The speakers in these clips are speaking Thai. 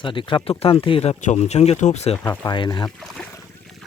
สวัสดีครับทุกท่านที่รับชมช่อง YouTube เสือผ่าไปนะครับ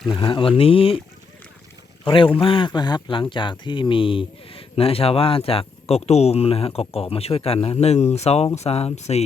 นะฮะวันนี้เร็วมากนะครับ หลังจากที่มีนะชาวบ้านจากกกตูมนะฮะกกอกมาช่วยกันนะหนึ่งสองสามสี่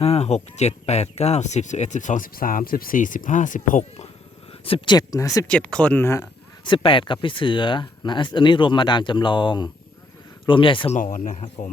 ห้าหกเจ็ดแปดเก้าสิบสิบเอ็ดสิบสองสิบสามสิบสี่สิบห้าสิบหกสิบเจ็ดนะสิบเจ็ดคนนะฮะสิบแปดกับพี่เสือนะอันนี้รวมมาดามจำลอง รวมยายสมอนนะครับผม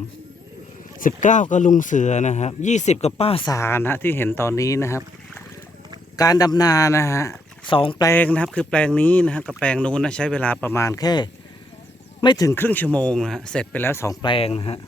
สิบเก้าก็ลุงเสือนะครับยี่สิบกับป้าสานะฮะที่เห็นตอนนี้นะครับ การดำนานะฮะสองแปลงนะครับคือแปลงนี้นะฮะกับแปลงนู้นนะใช้เวลาประมาณแค่ ไม่ถึงครึ่งชั่วโมงนะฮะเสร็จไปแล้วสองแปลงนะฮะ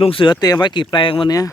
ลุงเสือเตรียมไว้กี่แปลงวันเนี้ย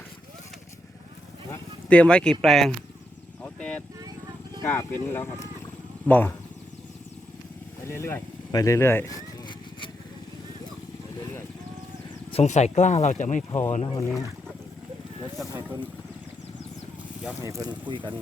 เตรียมไว้กี่แปลงเอาแต่กล้าเป็นแล้วครับบอกไปเรื่อยไปเรื่อยๆไปเรื่อย ๆ สงสัยกล้าเราจะไม่พอนะวันนี้ๆแล้วจะให้เพิ่นอยากให้เพิ่นคุยกัน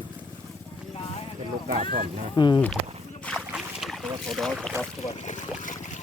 เป็นลูกกล้าพร้อมนะอืมเพราะว่าเขาดอยเขาดอยเขาดอย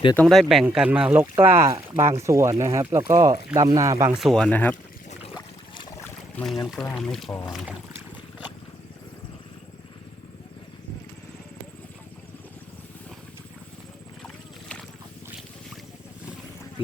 เดี๋ยวต้องได้แบ่งกันมาลกกล้าบางส่วนนะครับ แล้วก็ดำนาบางส่วนนะครับไม่งั้นกล้าไม่พอนะครับ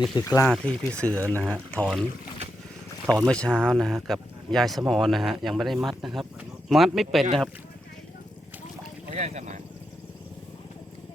นี่คือกล้าที่พี่เสือนะฮะถอนถอนเมื่อเช้านะฮะกับยายสมอนะฮะยังไม่ได้มัดนะครับ มัดไม่เป็นนะครับ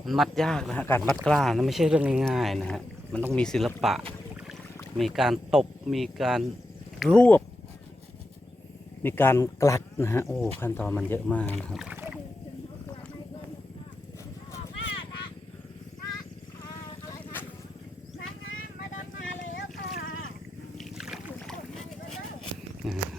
มันมัดยากนะฮะการมัดกล้านะไม่ใช่เรื่องง่ายๆนะฮะมันต้องมีศิลปะ มีการตบมีการรวบ มีการกลัดนะฮะโอ้ขั้นตอนมันเยอะมากนะครับ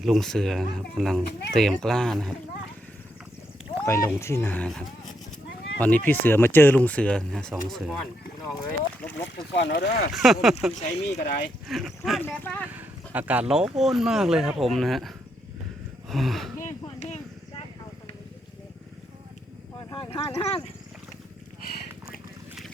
ลุงเสือนะครับกำลังเตรียมกล้านะครับ ไปลงที่นานะครับวันนี้พี่เสือมาเจอลุงเสือนะสองเสือก้อนพี่น้องเอ้ยลบๆไปก่อนเอาเด้อใช้มีก็ได้ห่อนแบบว่าอากาศร้อนมากเลยครับผมนะฮะแห้งห่อนแห้งจ้าเอาไปเลยห่อนห่อนห่อนห่อน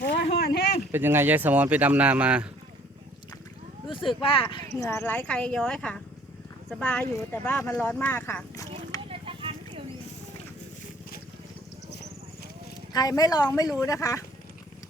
โอ้ยห่อนแห้งเป็นยังไงยายสมอนไปดำนามา รู้สึกว่าเหงื่อไหลใครย้อยค่ะ สบายอยู่แต่ว่ามันร้อนมากค่ะ ใครไม่ลองไม่รู้นะคะ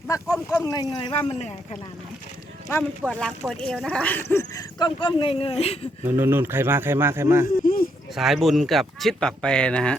ว่าก้มก้มเงยเงยๆว่ามันเหนื่อยขนาดไหนว่ามันปวดหลังปวดเอวนะคะ ก้มก้มเงยเงยนู่นนู่นนู่นใครมาใครมาใครมา สายบุญกับชิดปากแปรนะฮะ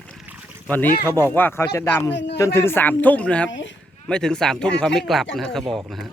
วันนี้เขาบอกว่าเขาจะดำจนถึงสามทุ่มนะครับ ไม่ถึงสามทุ่มเขาไม่กลับนะเขาบอกนะฮะ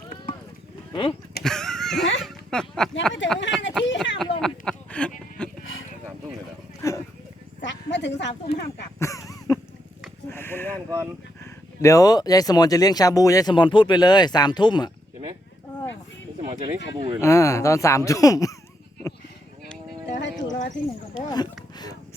ยังไม่ถึงห้านาทีห้ามลง สามทุ่มเลยเหรอ สักไม่ ถึงสามทุ่มห้ามกลับทำผลงานก่อนเดี๋ยวยายสมอนจะเลี้ยงชาบูยายสมอนพูดไปเลยสามทุ่มอะเห็นไหมเออนี่สมองจะเล่นคาบูเลยเหรออ่าตอนสามทุ่มแต่ให้ถูกรางวัลที่หนึ่งก่อนเด้อ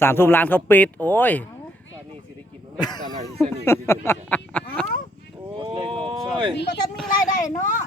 สามทุ่มร้านเขาปิด โอ้ย ตอนนี้สิได้กินแล้วนะตอนไหนสิได้กินสิได้กินเอาโอ้ยเพราะท่านมีรายได้เนาะ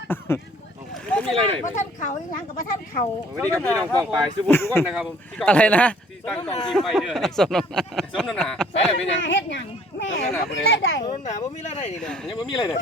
ไม่มีอะไรไหนเพราะท่านเขาอีหยังกับพระท่านเขาสวัสดีครับพี่น้องกองปลายซื้อบุญทุกคนนะครับผมที่กงอะไรนะที่ ตั้งกองทีมไปเด้อสมน้ำหน้าสมน้ำหนาใส่เป็นยัง เฮ็ดหยังแม่บ่มีรายได้หนาบ่มีรายได้นี่เด้อยังบ่มีรายได้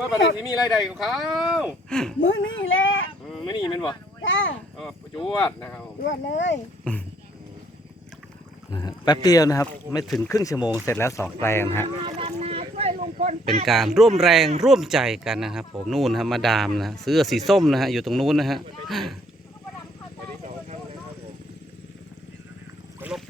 ว่าประเด็นที่มีรายได้ของเขามื้อนี้แหละเออไม่นี่แม่นบ่จ้าเออจวดนะครับผม ตรวจเลยนะฮะแป๊บเดียวนะครับ ไม่ถึงครึ่งชั่วโมงเสร็จแล้วสองแปลงนะฮะ มาดำนาช่วยลุงพลเป็นการร่วมแรงร่วมใจกันนะครับผมนู่นนะฮะมาดามนะเสื้อสีส้มนะฮะอยู่ตรงนู้นนะฮะ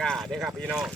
มันลกกาเด้อครับพี่น้อง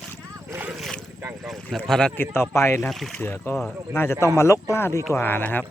ตั้งกองนะภารกิจต่อไปนะครับพี่เสือก็น่าจะต้องมาลกกล้าดีกว่านะครับ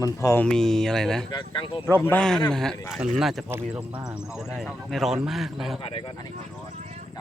มันพอมีอะไรนะ ร่มบ้างนะฮะมันน่าจะพอมีร่มบ้างนะจะได้ไม่ร้อนมากนะครับ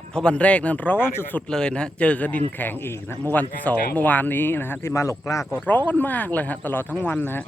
เพราะวันแรกนั้นร้อนสุดๆเลยนะฮะเจอกระดินแข็งอีกนะเมื่อวันที่สองเมื่อวานนี้นะฮะที่มาหลกกล้าก็ร้อนมากเลยฮะตลอดทั้งวันนะฮะ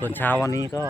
ส่วนเช้าวันนี้ก็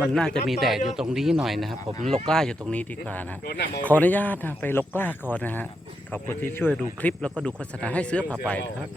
มันน่าจะมีแดดอยู่ตรงนี้หน่อยนะครับ ผมลกล้าอยู่ตรงนี้ดีกว่านะ ขออนุญาตนะไปลกล้าก่อนนะฮะ ขอบคุณที่ช่วยดูคลิปแล้วก็ดูโฆษณาให้เสื้อผ้าไปนะครับ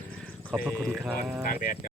ขอบพระคุณครับ